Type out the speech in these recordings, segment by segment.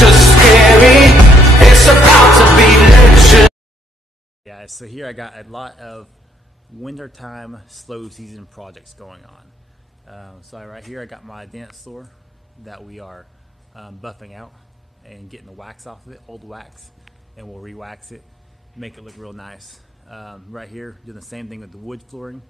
so scary. It's about to be an. Yeah, so here I got a lot of wintertime slow season projects going on. Um, so right here I got my dance floor that we are um, buffing out and getting the wax off of it, old wax, and we'll re-wax it, make it look real nice. Um, right here, doing the same thing with the wood flooring.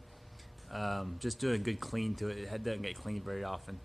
Um, just doing a good clean to it. It doesn't get cleaned very often.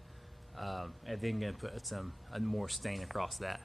Um, and then gonna put some more stain across that.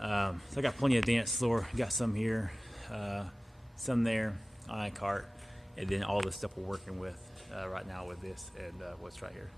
Um, so I got plenty of dance floor. Got some here, uh, some there on a cart, and then all the stuff we're working with uh, right now with this and uh, what's right here.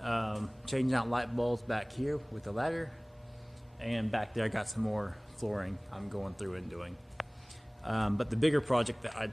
Um, changing out light bulbs back here with the ladder, and back there I got some more flooring I'm going through and doing. Um, but the bigger project that I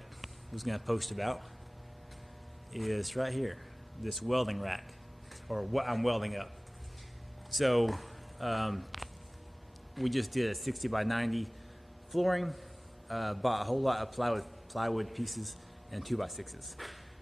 was going to post about is right here, this welding rack, or what I'm welding up. So um, we just did a 60 by 90 flooring, uh, bought a whole lot of plywood, plywood pieces and two by sixes.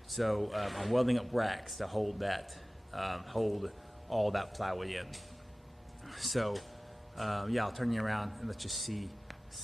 So um, I'm welding up racks to hold that, um, hold all that plywood in. So um, yeah, I'll turn you around and let's just see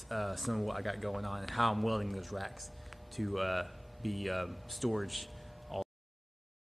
uh, some of what I got going on and how I'm welding those racks to uh, be um, storage. All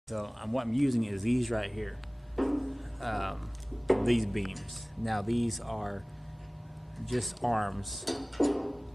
so um, what I'm using is these right here um, these beams. Now these are just arms,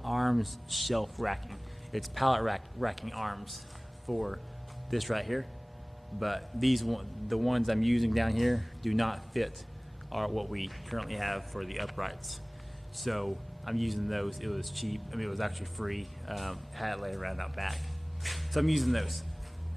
arms shelf racking. It's pallet rack racking arms for this right here. But these one, the ones I'm using down here do not fit are what we currently have for the uprights. So I'm using those. It was cheap. I mean, it was actually free. Um, had it laying around out back. So I'm using those.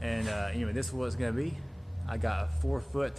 And uh, anyway, this is what it's gonna be. I got a four foot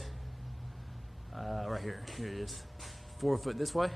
uh, right here. Here it is. Four foot this way,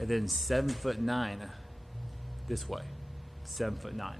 and then seven foot nine this way. Seven foot nine.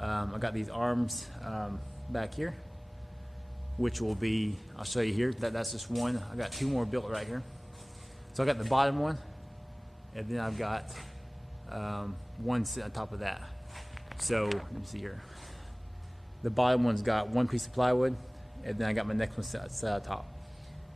Um, I got these arms um, back here, which will be. I'll show you here. That that's just one. I got two more built right here. So I got the bottom one, and then I've got um, one sitting on top of that. So let me see here. The bottom one's got one piece of plywood, and then I got my next one set, set on top.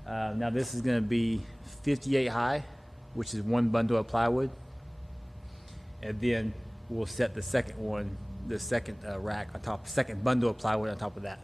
Uh, now this is going to be 58 high, which is one bundle of plywood, and then we'll set the second one, the second uh, rack on top, second bundle of plywood on top of that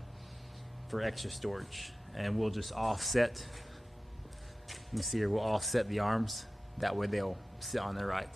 for extra storage, and we'll just offset. You see here we'll offset the arms. That way they'll sit on the right.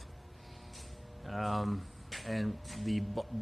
Um, and the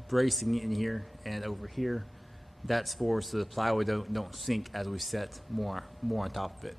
bracing in here and over here, that's for so the plywood don't, don't sink as we set more more on top of it.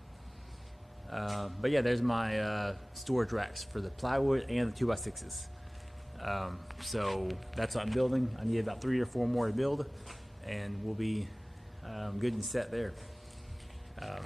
Uh, but yeah, there's my uh, storage racks for the plywood and the two by sixes. Um, so that's what I'm building. I need about three or four more to build, and we'll be um, good and set there. Um,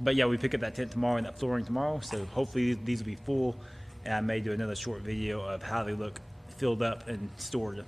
but yeah, we pick up that tent tomorrow and that flooring tomorrow. So hopefully these will be full, and I may do another short video of how they look filled up and stored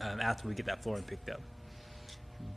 um, after we get that flooring picked up.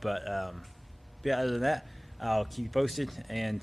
But um, yeah, other than that, I'll keep you posted and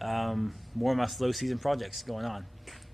um, more of my slow season projects going on.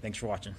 Thanks for watching.